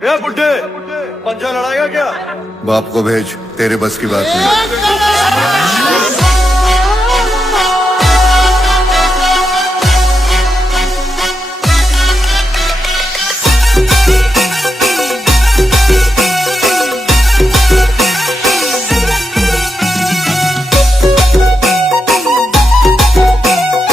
ए बुड्ढे पंजा लड़ाएगा क्या बाप को भेज तेरे बस की बात नहीं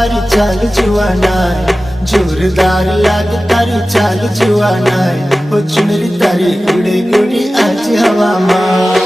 લાગે તારી ચાલ જુવાનાય જોરદાર લાગે તારી ચાલ જુવાનાય ઓ ચુનરી તારી ઉડે ગુડી આજ હવામાં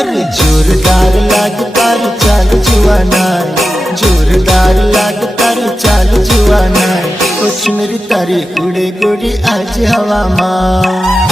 અરે જોરદાર લાગે તારી ચાલ જુવાનાય જોરદાર લાગે તારી ચાલ જુવાનાય ઓ ચુનરી તારી ઉડે ગુડી આજ હવામાં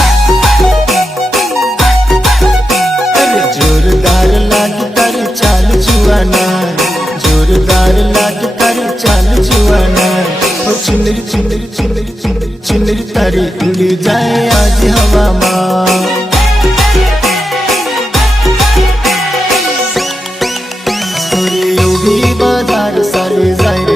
અરે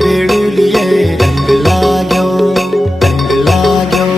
બેડુલીએ રંગ લાગ્યો રંગ લાગ્યો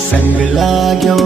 સંગ લાગ્યો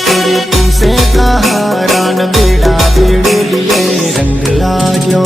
सूर्य तुमसे कहा रान बेड़ा बेड़े लिए रंग लाग्यो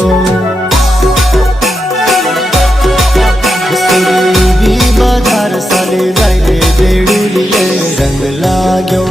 મારે રંગ બેડુલીએ રંગ લાગ્યો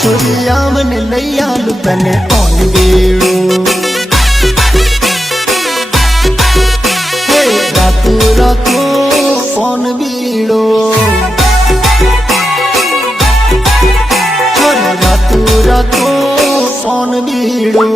છોડી આવને લઈ આલું તને ઓન બેડું રાતુ રાતુ ફોન બીડો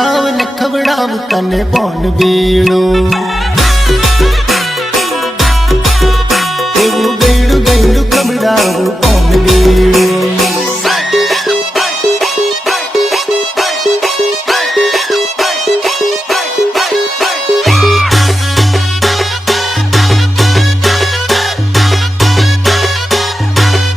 આવને ખવડાવું તને પણ બીડું.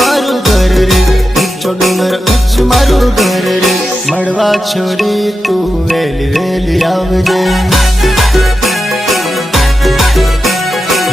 મારું ઘર રે? ઊંચો ડુંગર ઉચ્ચ મારું ઘર રે. મળવા છોડી તું વેલી વેલી આવજે.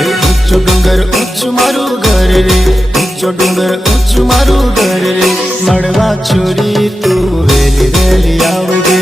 ઊંચો ડુંગર ઉચ્ચ મારું ઘર રે. ઊંચો ડુંગર ઉચ્ચ મારું ઘર રે. મળવા છોડી તું વેલી વેલી આવજે.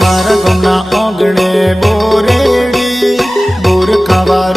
મારા ગામના આંગણે બોરેડી, બોર ખાવા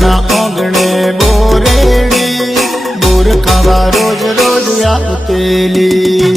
ગામના આંગણે બોરેડી બોર ખાવા રોજ રોજ આવતેલી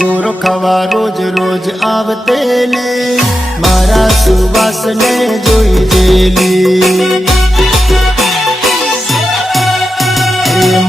બોર ખાવા રોજ રોજ આવતેલી, મારા સુવાસને જોઈ જેલી.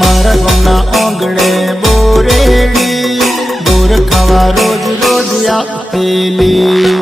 મારા ગામના આંગણે બોરેડી બોર ખાવા રોજ રોજ આવતેલી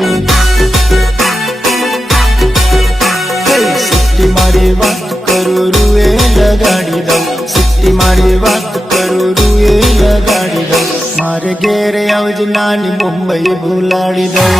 મારે ઘેરે આવજ નાની મુંબઈ ભૂલાડી દઉં.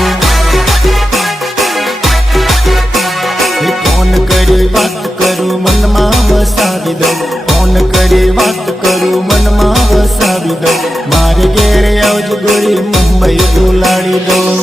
ફોન કરી વાત કરું, મનમાં વસાવી દઉં. ફોન કરી વાત કરું, મનમાં વસાવી દઉં. મારે ઘેરે આવજ ગોરી મુંબઈ ભૂલાડી દઉં.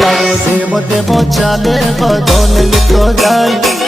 લાડો દેવો દેવો ચાલે બધોને લીધો જાય.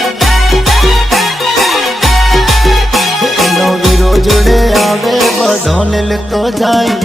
બધોને લેતો જાય.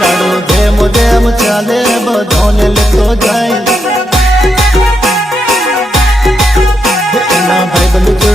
લાડો દેવો દેવ ચાલે બધો લેલ તો જાય.